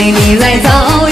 为你来到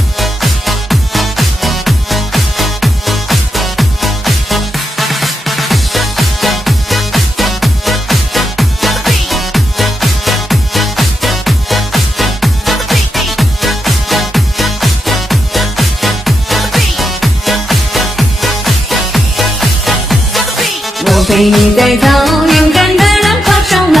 为你带走，勇敢的人爬上来。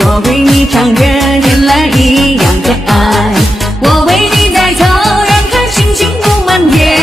我为你唱着天籁一样的爱。我为你带头，让看星星布满天。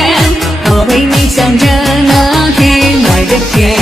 我为你想着那天蓝的天。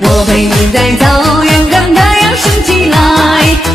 我为你带走，勇敢的阳升起来。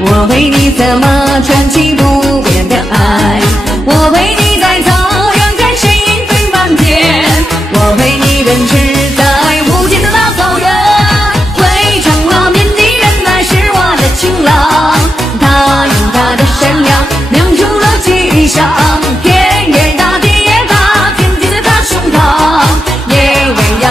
我为你怎么穿起。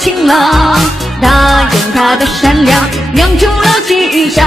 晴朗，他用他的善良酿出了吉祥，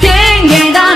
天也大。